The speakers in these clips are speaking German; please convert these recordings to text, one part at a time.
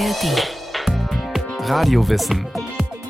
ARD. Radiowissen.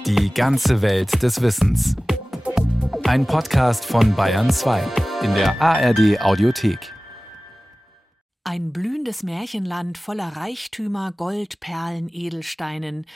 Die ganze Welt des Wissens. Ein Podcast von Bayern 2 in der ARD Audiothek. Ein blühendes Märchenland voller Reichtümer, Gold, Perlen, Edelsteinen.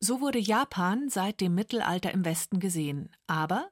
So wurde Japan seit dem Mittelalter im Westen gesehen. Aber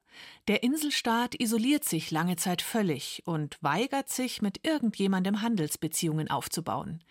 der Inselstaat isoliert sich lange Zeit völlig und weigert sich, mit irgendjemandem Handelsbeziehungen aufzubauen.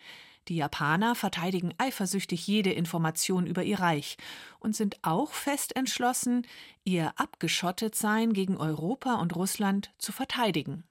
Die Japaner verteidigen eifersüchtig jede Information über ihr Reich und sind auch fest entschlossen, ihr Abgeschottetsein gegen Europa und Russland zu verteidigen.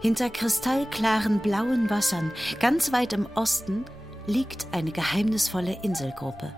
Hinter kristallklaren blauen Wassern, ganz weit im Osten, liegt eine geheimnisvolle Inselgruppe.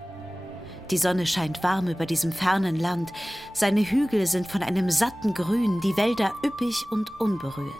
Die Sonne scheint warm über diesem fernen Land. Seine Hügel sind von einem satten Grün, die Wälder üppig und unberührt.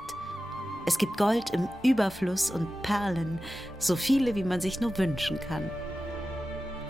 Es gibt Gold im Überfluss und Perlen, so viele, wie man sich nur wünschen kann.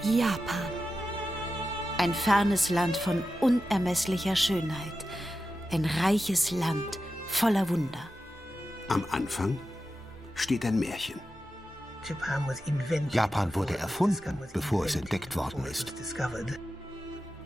Japan. Ein fernes Land von unermesslicher Schönheit. Ein reiches Land voller Wunder. Am Anfang steht ein Märchen. Japan wurde erfunden, bevor es entdeckt worden ist.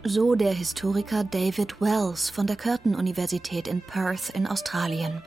So der Historiker David Wells von der Curtin-Universität in Perth in Australien.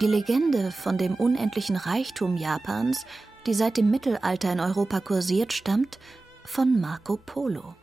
Die Legende von dem unendlichen Reichtum Japans, die seit dem Mittelalter in Europa kursiert, stammt von Marco Polo.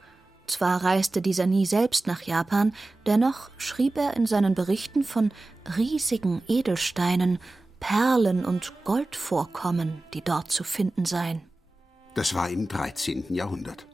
Zwar reiste dieser nie selbst nach Japan, dennoch schrieb er in seinen Berichten von riesigen Edelsteinen, Perlen und Goldvorkommen, die dort zu finden seien. Das war im 13. Jahrhundert.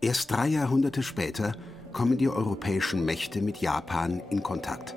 Erst drei Jahrhunderte später kommen die europäischen Mächte mit Japan in Kontakt.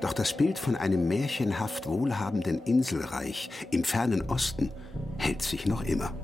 Doch das Bild von einem märchenhaft wohlhabenden Inselreich im fernen Osten hält sich noch immer.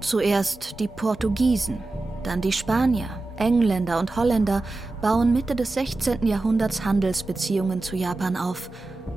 Zuerst die Portugiesen, dann die Spanier, Engländer und Holländer bauen Mitte des 16. Jahrhunderts Handelsbeziehungen zu Japan auf.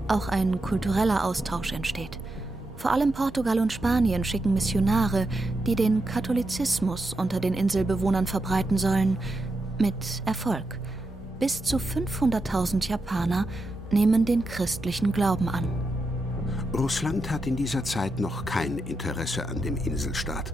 Auch ein kultureller Austausch entsteht. Vor allem Portugal und Spanien schicken Missionare, die den Katholizismus unter den Inselbewohnern verbreiten sollen, mit Erfolg. Bis zu 500.000 Japaner nehmen den christlichen Glauben an. Russland hat in dieser Zeit noch kein Interesse an dem Inselstaat.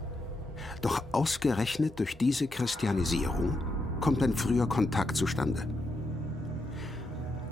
Doch ausgerechnet durch diese Christianisierung kommt ein früher Kontakt zustande.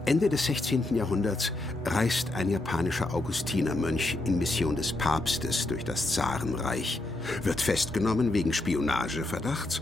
Ende des 16. Jahrhunderts reist ein japanischer Augustinermönch in Mission des Papstes durch das Zarenreich, wird festgenommen wegen Spionageverdachts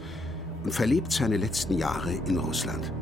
und verlebt seine letzten Jahre in Russland.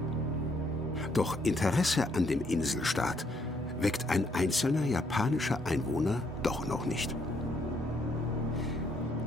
Doch Interesse an dem Inselstaat weckt ein einzelner japanischer Einwohner doch noch nicht.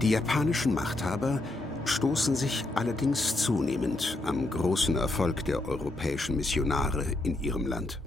Die japanischen Machthaber stoßen sich allerdings zunehmend am großen Erfolg der europäischen Missionare in ihrem Land.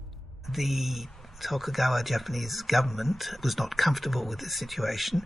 The Tokugawa Japanese government was not comfortable with this situation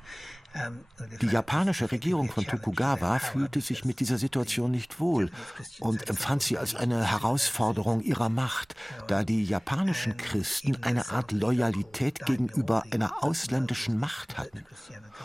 die japanische Regierung von Tokugawa fühlte sich mit dieser Situation nicht wohl und empfand sie als eine Herausforderung ihrer Macht, da die japanischen Christen eine Art Loyalität gegenüber einer ausländischen Macht hatten.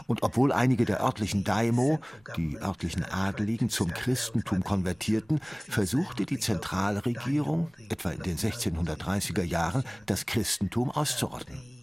Und obwohl einige der örtlichen Daimo, die örtlichen Adeligen, zum Christentum konvertierten, versuchte die Zentralregierung, etwa in den 1630er Jahren, das Christentum auszurotten.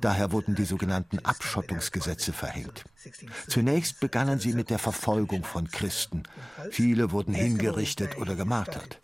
Daher wurden die sogenannten Abschottungsgesetze verhängt. Zunächst begannen sie mit der Verfolgung von Christen. Viele wurden hingerichtet oder gemartert.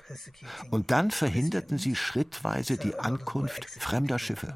Und dann verhinderten sie schrittweise die Ankunft fremder Schiffe.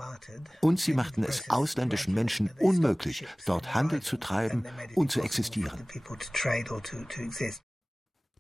Und sie machten es ausländischen Menschen unmöglich, dort Handel zu treiben und zu existieren.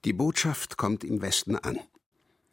Die Botschaft kommt im Westen an.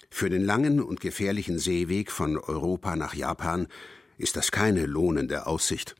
Für den langen und gefährlichen Seeweg von Europa nach Japan ist das keine lohnende Aussicht.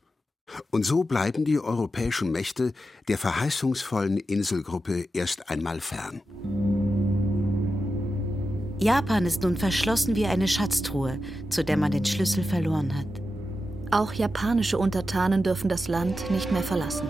Und so bleiben die europäischen Mächte der verheißungsvollen Inselgruppe erst einmal fern. Japan ist nun verschlossen wie eine Schatztruhe, zu der man den Schlüssel verloren hat. Auch japanische Untertanen dürfen das Land nicht mehr verlassen.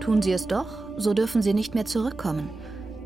Tun sie es doch, so dürfen sie nicht mehr zurückkommen.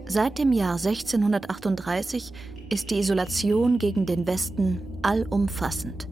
Seit dem Jahr 1638 ist die Isolation gegen den Westen allumfassend.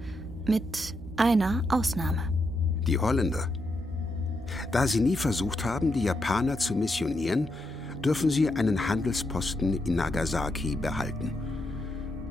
Mit einer Ausnahme. Die Holländer. Da sie nie versucht haben, die Japaner zu missionieren, dürfen sie einen Handelsposten in Nagasaki behalten.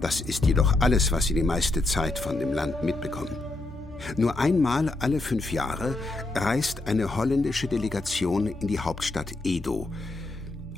Das ist jedoch alles, was sie die meiste Zeit von dem Land mitbekommen. Nur einmal alle fünf Jahre reist eine holländische Delegation in die Hauptstadt Edo.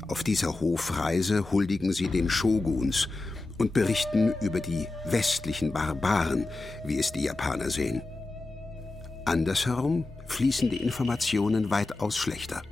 Auf dieser Hofreise huldigen sie den Shoguns und berichten über die westlichen Barbaren, wie es die Japaner sehen. Andersherum fließen die Informationen weitaus schlechter.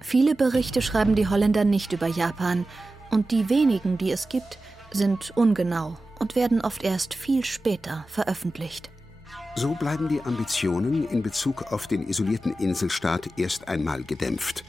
Viele Berichte schreiben die Holländer nicht über Japan, und die wenigen, die es gibt, sind ungenau und werden oft erst viel später veröffentlicht. So bleiben die Ambitionen in Bezug auf den isolierten Inselstaat erst einmal gedämpft.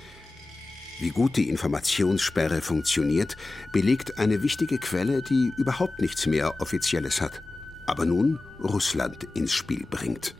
Wie gut die Informationssperre funktioniert, belegt eine wichtige Quelle, die überhaupt nichts mehr Offizielles hat, aber nun Russland ins Spiel bringt.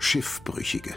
Schiffbrüchige.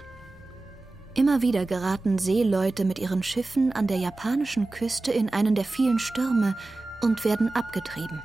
Immer wieder geraten Seeleute mit ihren Schiffen an der japanischen Küste in einen der vielen Stürme und werden abgetrieben.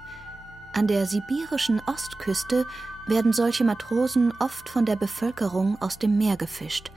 An der sibirischen Ostküste werden solche Matrosen oft von der Bevölkerung aus dem Meer gefischt.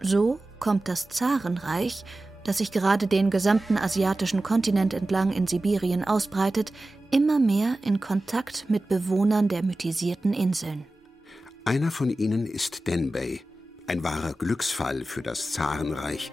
So kommt das Zarenreich, das sich gerade den gesamten asiatischen Kontinent entlang in Sibirien ausbreitet, immer mehr in Kontakt mit Bewohnern der mythisierten Inseln. Einer von ihnen ist Denbei, ein wahrer Glücksfall für das Zarenreich,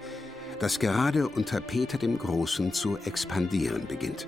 das gerade unter Peter dem Großen zu expandieren beginnt.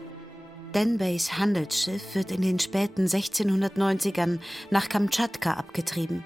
Denbeis Handelsschiff wird in den späten 1690ern nach Kamtschatka abgetrieben.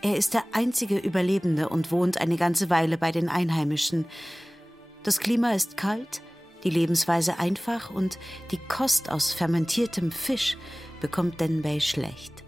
Er ist der einzige Überlebende und wohnt eine ganze Weile bei den Einheimischen. Das Klima ist kalt, die Lebensweise einfach und die Kost aus fermentiertem Fisch bekommt Denbei schlecht.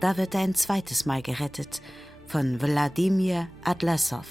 Da wird er ein zweites Mal gerettet von Wladimir Atlassow,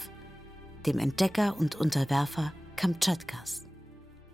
dem Entdecker und Unterwerfer Kamtschatkas.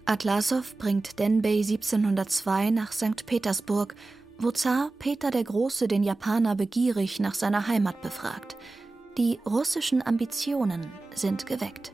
Atlassow bringt Denbei 1702 nach St. Petersburg, wo Zar Peter der Große den Japaner begierig nach seiner Heimat befragt. Die russischen Ambitionen sind geweckt.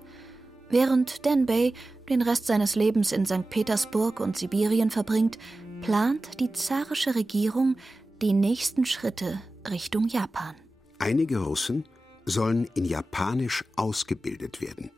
Während Denbei den Rest seines Lebens in St. Petersburg und Sibirien verbringt, plant die zarische Regierung die nächsten Schritte Richtung Japan. Einige Russen sollen in Japanisch ausgebildet werden.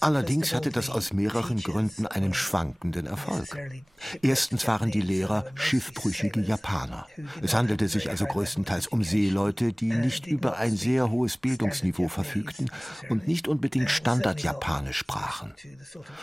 Allerdings hatte das aus mehreren Gründen einen schwankenden Erfolg. Erstens waren die Lehrer schiffbrüchige Japaner. Es handelte sich also größtenteils um Seeleute, die nicht über ein sehr hohes Bildungsniveau verfügten und nicht unbedingt Standardjapanisch sprachen.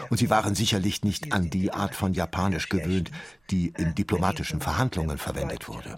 Und sie waren sicherlich nicht an die Art von Japanisch gewöhnt, die in diplomatischen Verhandlungen verwendet wurde.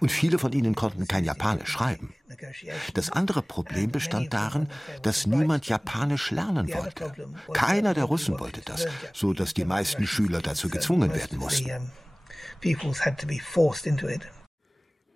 Und viele von ihnen konnten kein Japanisch schreiben. Das andere Problem bestand darin, dass niemand Japanisch lernen wollte. Keiner der Russen wollte das, so dass die meisten Schüler dazu gezwungen werden mussten.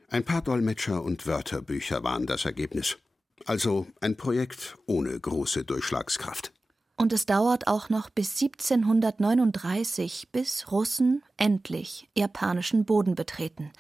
Ein paar Dolmetscher und Wörterbücher waren das Ergebnis. Also ein Projekt ohne große Durchschlagskraft. Und es dauert auch noch bis 1739, bis Russen endlich japanischen Boden betreten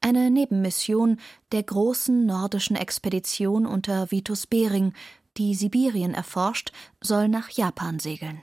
eine Nebenmission der großen nordischen Expedition unter Vitus Bering, die Sibirien erforscht, soll nach Japan segeln.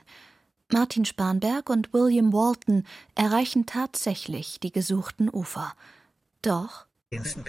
Martin Spanberg und William Walton erreichen tatsächlich die gesuchten Ufer. Doch in St.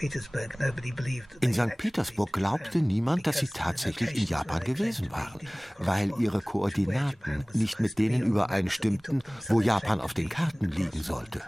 Petersburg glaubte niemand, dass sie tatsächlich in Japan gewesen waren, weil ihre Koordinaten nicht mit denen übereinstimmten, wo Japan auf den Karten liegen sollte.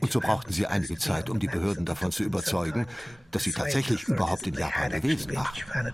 Und so brauchten sie einige Zeit, um die Behörden davon zu überzeugen, dass sie tatsächlich überhaupt in Japan gewesen waren.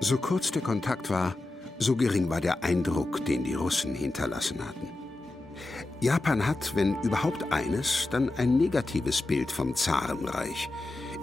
So kurz der Kontakt war, so gering war der Eindruck, den die Russen hinterlassen hatten. Japan hat, wenn überhaupt eines, dann ein negatives Bild vom Zarenreich.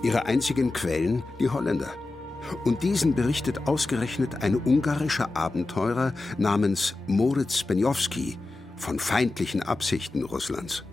Ihre einzigen Quellen die Holländer. Und diesen berichtet ausgerechnet ein ungarischer Abenteurer namens Moritz Benjowski von feindlichen Absichten Russlands.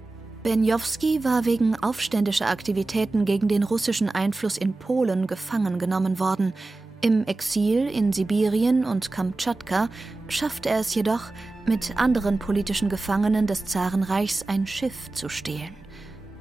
Benjowski war wegen aufständischer Aktivitäten gegen den russischen Einfluss in Polen gefangen genommen worden. Im Exil in Sibirien und Kamtschatka schaffte er es jedoch, mit anderen politischen Gefangenen des Zarenreichs ein Schiff zu stehlen.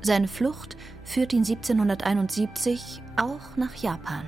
Seine Flucht führt ihn 1771 auch nach Japan.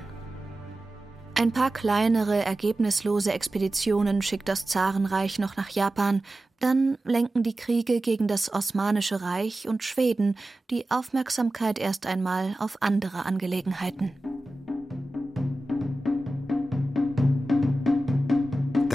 Ein paar kleinere, ergebnislose Expeditionen schickt das Zarenreich noch nach Japan, dann lenken die Kriege gegen das Osmanische Reich und Schweden die Aufmerksamkeit erst einmal auf andere Angelegenheiten.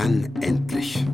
dann endlich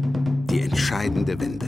die entscheidende Wende.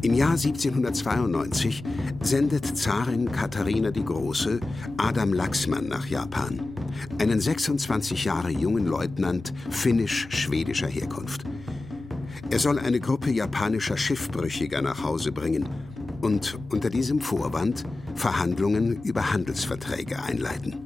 Im Jahr 1792 sendet Zarin Katharina die Große Adam Laxmann nach Japan, einen 26 Jahre jungen Leutnant finnisch-schwedischer Herkunft. Er soll eine Gruppe japanischer Schiffbrüchiger nach Hause bringen und unter diesem Vorwand Verhandlungen über Handelsverträge einleiten.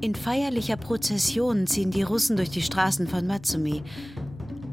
In feierlicher Prozession ziehen die Russen durch die Straßen von Matsumi.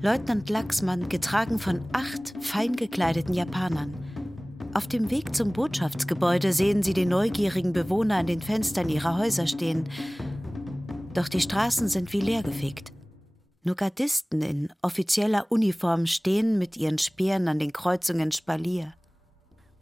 Leutnant Laxmann getragen von acht fein gekleideten Japanern. Auf dem Weg zum Botschaftsgebäude sehen sie die neugierigen Bewohner an den Fenstern ihrer Häuser stehen. Doch die Straßen sind wie leergefegt. Nur Gardisten in offizieller Uniform stehen mit ihren Speeren an den Kreuzungen Spalier.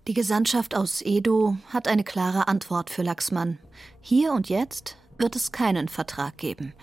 Die Gesandtschaft aus Edo hat eine klare Antwort für Laxmann. Hier und jetzt wird es keinen Vertrag geben.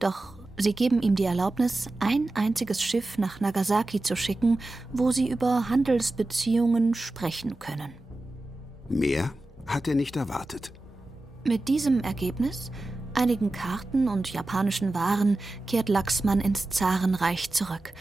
Doch sie geben ihm die Erlaubnis, ein einziges Schiff nach Nagasaki zu schicken, wo sie über Handelsbeziehungen sprechen können. Mehr hat er nicht erwartet. Mit diesem Ergebnis einigen Karten und japanischen Waren kehrt Laxmann ins Zarenreich zurück.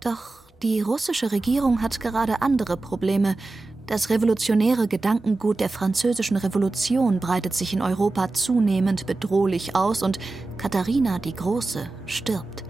Doch die russische Regierung hat gerade andere Probleme. Das revolutionäre Gedankengut der französischen Revolution breitet sich in Europa zunehmend bedrohlich aus und Katharina die Große stirbt.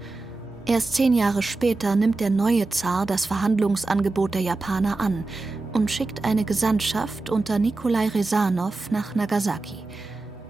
Erst zehn Jahre später nimmt der neue Zar das Verhandlungsangebot der Japaner an und schickt eine Gesandtschaft unter Nikolai Rezanow nach Nagasaki.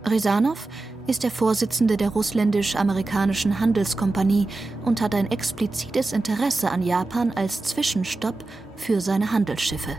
Rezanow ist der Vorsitzende der russländisch-amerikanischen Handelskompanie und hat ein explizites Interesse an Japan als Zwischenstopp für seine Handelsschiffe.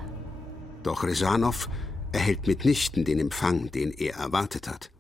Doch Rezanow erhält mitnichten den Empfang, den er erwartet hat.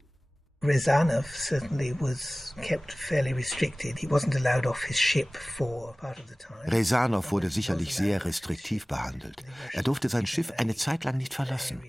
Rezanov certainly was kept fairly restricted. He wasn't allowed off his ship for part of the time. Rezanov wurde sicherlich sehr restriktiv behandelt. Er durfte sein Schiff eine Zeit lang nicht verlassen.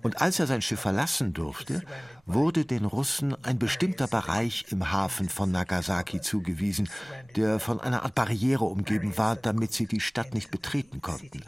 Und als er sein Schiff verlassen durfte, wurde den Russen ein bestimmter Bereich im Hafen von Nagasaki zugewiesen, der von einer Art Barriere umgeben war, damit sie die Stadt nicht betreten konnten.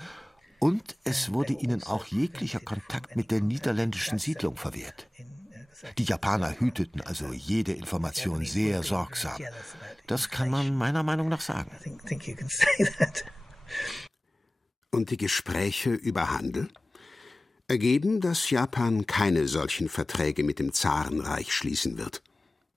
Und es wurde ihnen auch jeglicher Kontakt mit der niederländischen Siedlung verwehrt. Die Japaner hüteten also jede Information sehr sorgsam. Das kann man meiner Meinung nach sagen. Und die Gespräche über Handel? ergeben, dass Japan keine solchen Verträge mit dem Zarenreich schließen wird.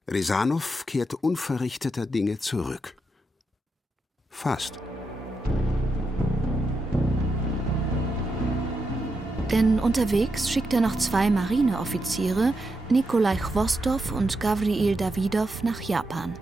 Rezanow kehrt unverrichteter Dinge zurück. Fast. Denn unterwegs schickt er noch zwei Marineoffiziere, Nikolai Chwostow und Gavriil Davidov, nach Japan.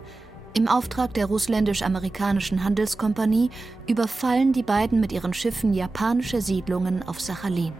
Im Auftrag der russländisch-amerikanischen Handelskompanie überfallen die beiden mit ihren Schiffen japanische Siedlungen auf Sachalin.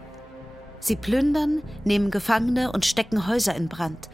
Sie plündern, nehmen Gefangene und stecken Häuser in Brand.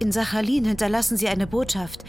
In Sachalin hinterlassen sie eine Botschaft.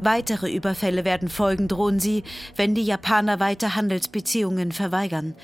Weitere Überfälle werden folgen, drohen sie, wenn die Japaner weiter Handelsbeziehungen verweigern.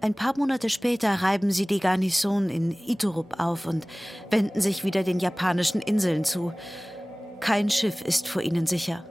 Ein paar Monate später reiben sie die Garnison in Iturup auf und wenden sich wieder den japanischen Inseln zu. Kein Schiff ist vor ihnen sicher.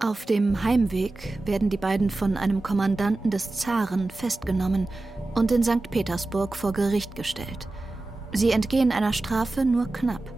Auf dem Heimweg werden die beiden von einem Kommandanten des Zaren festgenommen und in St. Petersburg vor Gericht gestellt. Sie entgehen einer Strafe nur knapp.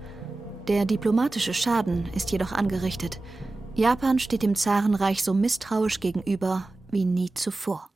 Der diplomatische Schaden ist jedoch angerichtet. Japan steht dem Zarenreich so misstrauisch gegenüber wie nie zuvor.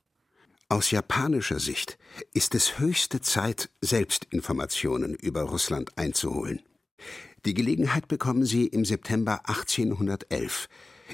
Aus japanischer Sicht ist es höchste Zeit, Selbstinformationen über Russland einzuholen. Die Gelegenheit bekommen sie im September 1811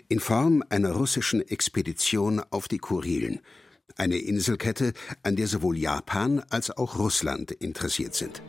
in Form einer russischen Expedition auf die Kurilen, eine Inselkette, an der sowohl Japan als auch Russland interessiert sind.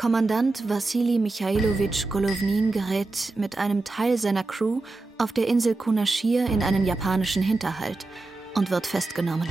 Kommandant Wassili Michailowitsch Golovnin gerät mit einem Teil seiner Crew auf der Insel Kunashir in einen japanischen Hinterhalt und wird festgenommen.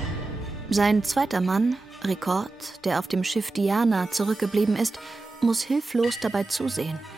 Sein zweiter Mann, Rekord, der auf dem Schiff Diana zurückgeblieben ist, muss hilflos dabei zusehen –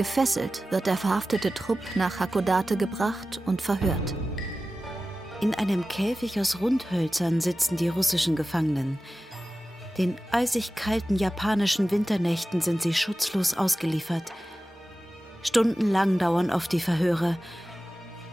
Gefesselt wird der verhaftete Trupp nach Hakodate gebracht und verhört. In einem Käfig aus Rundhölzern sitzen die russischen Gefangenen. Den eisig kalten japanischen Winternächten sind sie schutzlos ausgeliefert. Stundenlang dauern oft die Verhöre.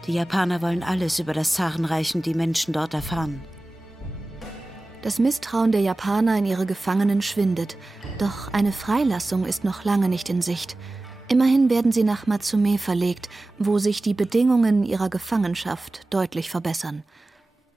Die Japaner wollen alles über das Zarenreich und die Menschen dort erfahren. Das Misstrauen der Japaner in ihre Gefangenen schwindet, doch eine Freilassung ist noch lange nicht in Sicht. Immerhin werden sie nach Matsume verlegt, wo sich die Bedingungen ihrer Gefangenschaft deutlich verbessern.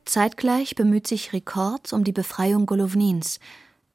Zeitgleich bemüht sich Ricord um die Befreiung Golovnins.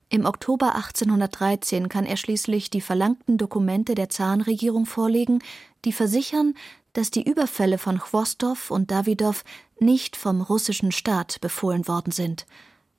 Im Oktober 1813 kann er schließlich die verlangten Dokumente der Zarenregierung vorlegen, die versichern, dass die Überfälle von Chwostow und Dawidow nicht vom russischen Staat befohlen worden sind.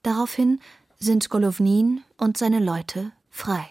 Daraufhin sind Golovnin und seine Leute frei.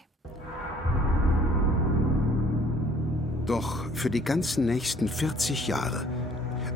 Doch für die ganzen nächsten 40 Jahre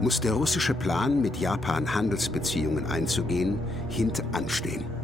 muss der russische Plan, mit Japan Handelsbeziehungen einzugehen, hintanstehen.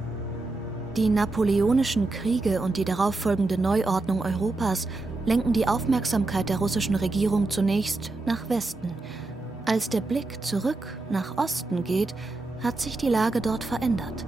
Die napoleonischen Kriege und die darauffolgende Neuordnung Europas lenken die Aufmerksamkeit der russischen Regierung zunächst nach Westen. Als der Blick zurück nach Osten geht, hat sich die Lage dort verändert.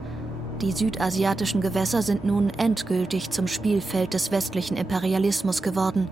Die südasiatischen Gewässer sind nun endgültig zum Spielfeld des westlichen Imperialismus geworden,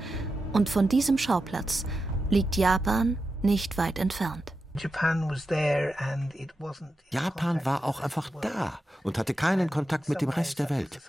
und von diesem Schauplatz liegt Japan nicht weit entfernt. Japan war auch einfach da und hatte keinen Kontakt mit dem Rest der Welt.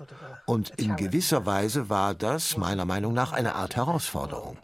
Und in gewisser Weise war das meiner Meinung nach eine Art Herausforderung.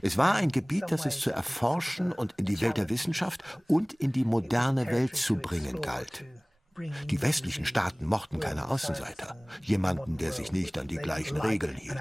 Es war ein Gebiet, das es zu erforschen und in die Welt der Wissenschaft und in die moderne Welt zu bringen galt. Die westlichen Staaten mochten keine Außenseiter, jemanden, der sich nicht an die gleichen Regeln hielt.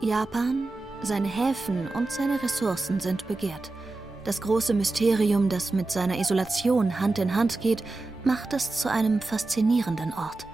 Japan, seine Häfen und seine Ressourcen sind begehrt. Das große Mysterium, das mit seiner Isolation Hand in Hand geht, macht es zu einem faszinierenden Ort.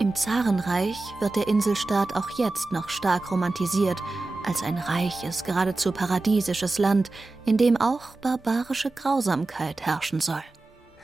Im Zarenreich wird der Inselstaat auch jetzt noch stark romantisiert, als ein reiches, geradezu paradiesisches Land, in dem auch barbarische Grausamkeit herrschen soll.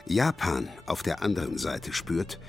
Japan auf der anderen Seite spürt,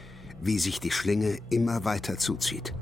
wie sich die Schlinge immer weiter zuzieht.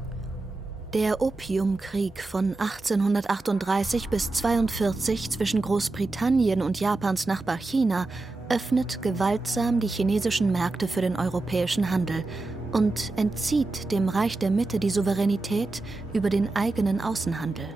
Der Opiumkrieg von 1838 bis 42 zwischen Großbritannien und Japans Nachbar China öffnet gewaltsam die chinesischen Märkte für den europäischen Handel und entzieht dem Reich der Mitte die Souveränität über den eigenen Außenhandel.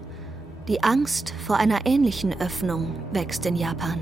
Die Angst vor einer ähnlichen Öffnung wächst in Japan.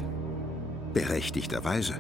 Berechtigterweise.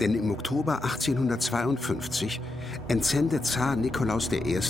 Denn im Oktober 1852 entsendet Zar Nikolaus I.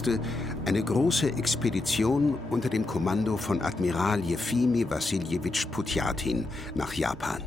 eine große Expedition unter dem Kommando von Admiral Jefimi Wassiljewitsch Putjatin nach Japan.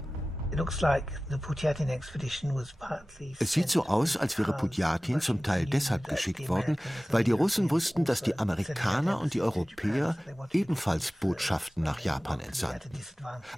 Es sieht so aus, als wäre Putjatin zum Teil deshalb geschickt worden, weil die Russen wussten, dass die Amerikaner und die Europäer ebenfalls Botschaften nach Japan entsandten.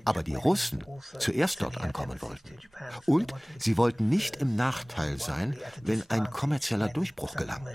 Aber die Russen zuerst dort ankommen wollten. Und sie wollten nicht im Nachteil sein, wenn ein kommerzieller Durchbruch gelang.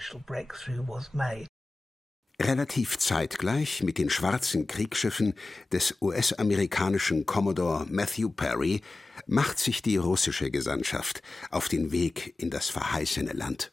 Relativ zeitgleich mit den schwarzen Kriegsschiffen des US-amerikanischen Commodore Matthew Perry macht sich die russische Gesandtschaft auf den Weg in das verheißene Land.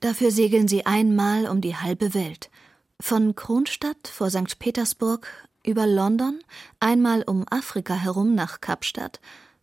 Dafür segeln sie einmal um die halbe Welt. Von Kronstadt vor St. Petersburg über London, einmal um Afrika herum nach Kapstadt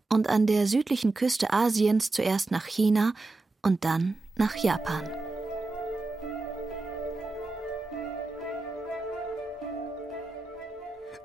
und an der südlichen Küste Asiens zuerst nach China und dann nach Japan.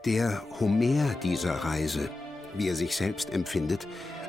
Der Homer dieser Reise, wie er sich selbst empfindet,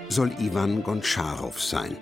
soll Iwan Gontscharow sein.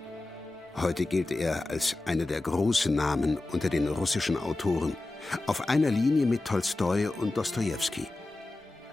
Heute gilt er als einer der großen Namen unter den russischen Autoren, auf einer Linie mit Tolstoi und Dostojewski.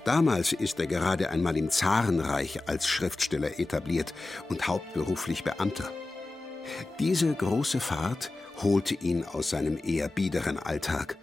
Damals ist er gerade einmal im Zarenreich als Schriftsteller etabliert und hauptberuflich Beamter. Diese große Fahrt holte ihn aus seinem eher biederen Alltag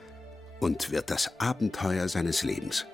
und wird das Abenteuer seines Lebens.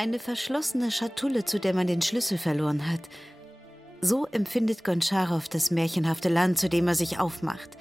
Eine verschlossene Schatulle, zu der man den Schlüssel verloren hat. So empfindet Gontscharow das märchenhafte Land, zu dem er sich aufmacht.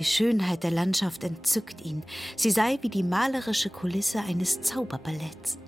Die Schönheit der Landschaft entzückt ihn. Sie sei wie die malerische Kulisse eines Zauberballetts.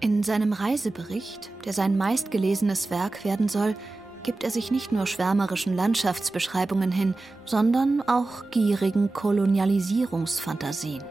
In seinem Reisebericht, der sein meistgelesenes Werk werden soll, gibt er sich nicht nur schwärmerischen Landschaftsbeschreibungen hin, sondern auch gierigen Kolonialisierungsfantasien.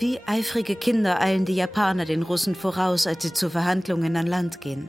Wie eifrige Kinder eilen die Japaner den Russen voraus, als sie zu Verhandlungen an Land gehen.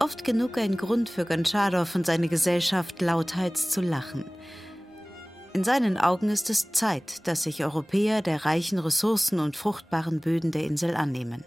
Oft genug ein Grund für Gontscharow und seine Gesellschaft lauthals zu lachen. In seinen Augen ist es Zeit, dass sich Europäer der reichen Ressourcen und fruchtbaren Böden der Insel annehmen.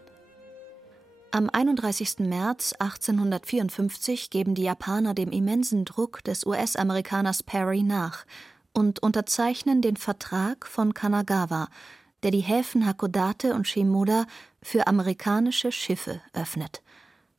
Am 31. März 1854 geben die Japaner dem immensen Druck des US-Amerikaners Perry nach und unterzeichnen den Vertrag von Kanagawa, der die Häfen Hakodate und Shimoda für amerikanische Schiffe öffnet.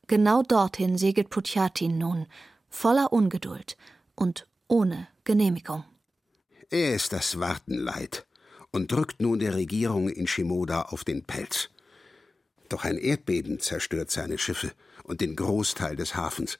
Genau dorthin segelt Putjatin nun, voller Ungeduld und ohne Genehmigung. Er ist das Warten leid und drückt nun der Regierung in Shimoda auf den Pelz. Doch ein Erdbeben zerstört seine Schiffe und den Großteil des Hafens.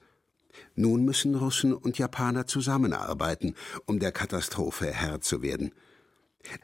Nun müssen Russen und Japaner zusammenarbeiten, um der Katastrophe Herr zu werden.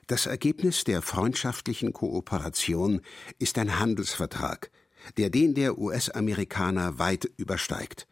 Das Ergebnis der freundschaftlichen Kooperation ist ein Handelsvertrag, der den der US-Amerikaner weit übersteigt.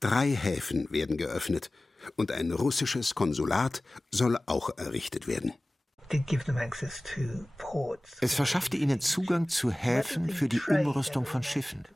Drei Häfen werden geöffnet und ein russisches Konsulat soll auch errichtet werden. Es verschaffte ihnen Zugang zu Häfen für die Umrüstung von Schiffen.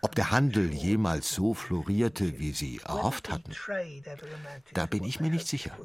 Ob der Handel jemals so florierte, wie sie erhofft hatten, da bin ich mir nicht sicher.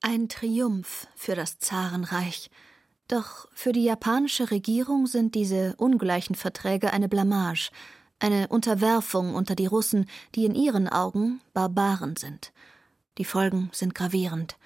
Ein Triumph für das Zarenreich. Doch für die japanische Regierung sind diese ungleichen Verträge eine Blamage, eine Unterwerfung unter die Russen, die in ihren Augen Barbaren sind. Die Folgen sind gravierend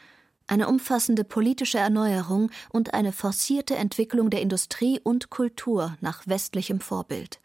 eine umfassende politische Erneuerung und eine forcierte Entwicklung der Industrie und Kultur nach westlichem Vorbild.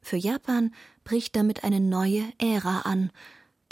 Für Japan bricht damit eine neue Ära an,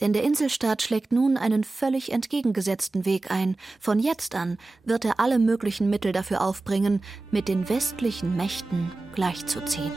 denn der Inselstaat schlägt nun einen völlig entgegengesetzten Weg ein. Von jetzt an wird er alle möglichen Mittel dafür aufbringen, mit den westlichen Mächten gleichzuziehen.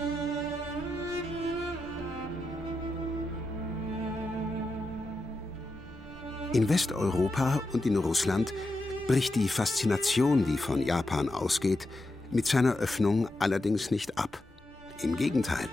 In Westeuropa und in Russland bricht die Faszination, die von Japan ausgeht, mit seiner Öffnung allerdings nicht ab. Im Gegenteil,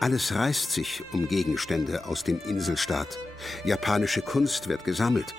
alles reißt sich um Gegenstände aus dem Inselstaat. Japanische Kunst wird gesammelt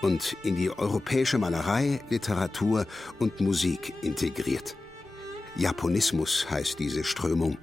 und in die europäische Malerei, Literatur und Musik integriert. Japonismus heißt diese Strömung,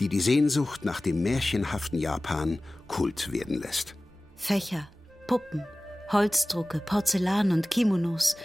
die die Sehnsucht nach dem märchenhaften Japan Kult werden lässt. Fächer, Puppen, Holzdrucke, Porzellan und Kimonos,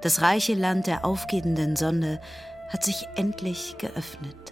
das reiche Land der aufgehenden Sonne hat sich endlich geöffnet.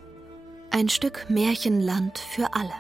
Ein Stück Märchenland für alle.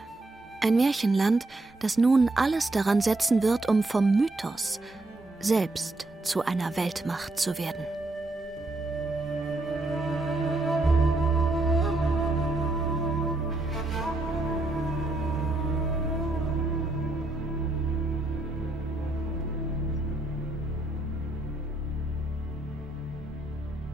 Ein Märchenland, das nun alles daran setzen wird, um vom Mythos selbst zu einer Weltmacht zu werden.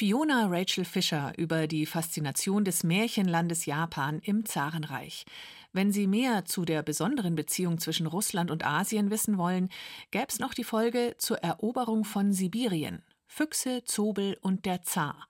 Fiona Rachel Fischer über die Faszination des Märchenlandes Japan im Zarenreich. Wenn Sie mehr zu der besonderen Beziehung zwischen Russland und Asien wissen wollen, gäbe es noch die Folge zur Eroberung von Sibirien. Füchse, Zobel und der Zar.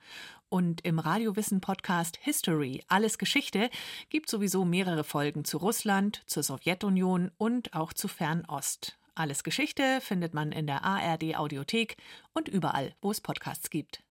Und im Radiowissen-Podcast History, alles Geschichte, gibt sowieso mehrere Folgen zu Russland, zur Sowjetunion und auch zu Fernost. Alles Geschichte findet man in der ARD Audiothek und überall, wo es Podcasts gibt.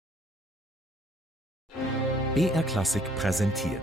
BR Klassik präsentiert.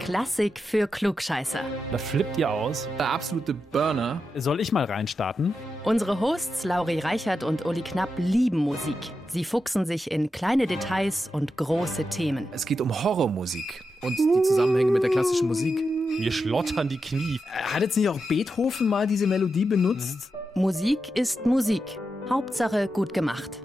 Klassik für Klugscheißer. Da flippt ihr aus. Der absolute Burner. Soll ich mal reinstarten? Unsere Hosts Lauri Reichert und Uli Knapp lieben Musik. Sie fuchsen sich in kleine Details und große Themen. Es geht um Horrormusik und die Zusammenhänge mit der klassischen Musik. Mir schlottern die Knie. Hat jetzt nicht auch Beethoven mal diese Melodie benutzt? Mhm. Musik ist Musik. Hauptsache gut gemacht.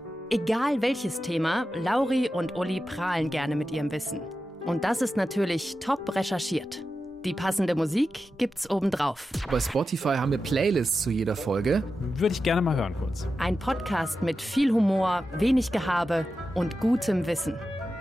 Egal welches Thema, Lauri und Uli prahlen gerne mit ihrem Wissen. Und das ist natürlich top recherchiert. Die passende Musik gibt's obendrauf. Bei Spotify haben wir Playlists zu jeder Folge. Würde ich gerne mal hören kurz. Ein Podcast mit viel Humor, wenig Gehabe und gutem Wissen.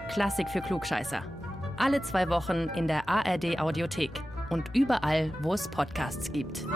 Klassik für Klugscheißer. Alle zwei Wochen in der ARD Audiothek und überall, wo es Podcasts gibt.